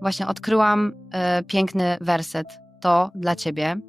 Właśnie odkryłam e, piękny werset. To dla ciebie.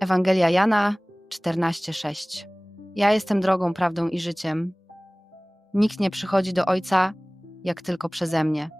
Ewangelia Jana 14:6. Ja jestem drogą, prawdą i życiem. Nikt nie przychodzi do Ojca jak tylko przeze mnie.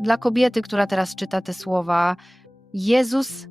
Dla kobiety, która teraz czyta te słowa, Jezus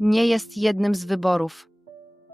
nie jest jednym z wyborów.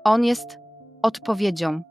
On jest odpowiedzią.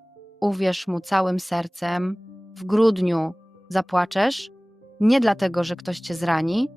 Uwierz mu całym sercem. W grudniu zapłaczesz, nie dlatego, że ktoś cię zrani,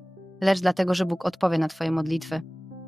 lecz dlatego, że Bóg odpowie na Twoje modlitwy.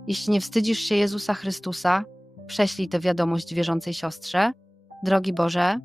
Jeśli nie wstydzisz się Jezusa Chrystusa, prześlij tę wiadomość wierzącej siostrze. Drogi Boże,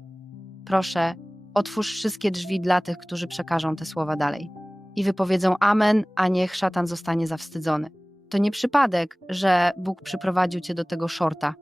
proszę, otwórz wszystkie drzwi dla tych, którzy przekażą te słowa dalej i wypowiedzą Amen, a niech szatan zostanie zawstydzony. To nie przypadek, że Bóg przyprowadził cię do tego shorta.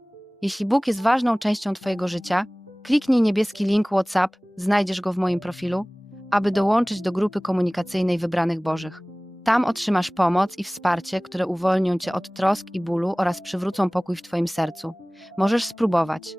Jeśli Bóg jest ważną częścią Twojego życia, kliknij niebieski link WhatsApp, znajdziesz go w moim profilu, aby dołączyć do grupy komunikacyjnej wybranych Bożych. Tam otrzymasz pomoc i wsparcie, które uwolnią cię od trosk i bólu oraz przywrócą pokój w Twoim sercu. Możesz spróbować.